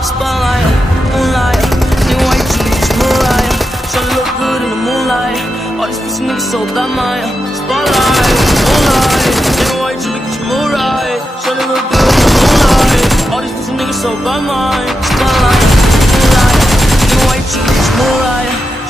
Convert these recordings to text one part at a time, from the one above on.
Spotlight, moonlight. Treat me just Mariah? Tryna look good in the moonlight. All these pussy niggas so bad, my Spotlight, moonlight. You treat me just Mariah? Tryna look good in the moonlight. All these pussy niggas so bad, my Spotlight, moonlight. You treat me just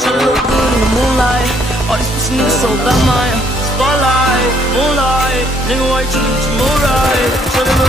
Tryna look good in the moonlight. All these pussy niggas so bad, my Spotlight, moonlight. Nigga, me just Mariah? Tryna look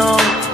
No.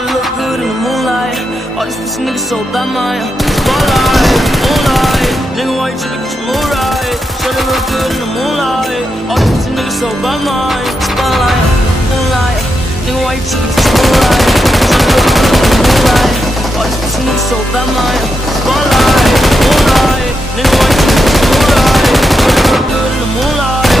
out in the moonlight. All these pussy niggas so bad, my Spotlight, all night Nigga, why you trippin', get your mood right. Shut it real good in the moonlight. All these pussy niggas so bad, my Spotlight, moonlight. Nigga, why you trippin', get your mood right. Shut it real good in the moonlight. All these pussy niggas so bad, my Spotlight, all night Nigga, why you trippin', get your mood right. Shut it real good in the moonlight.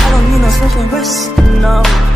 I don't need no special wrist, no.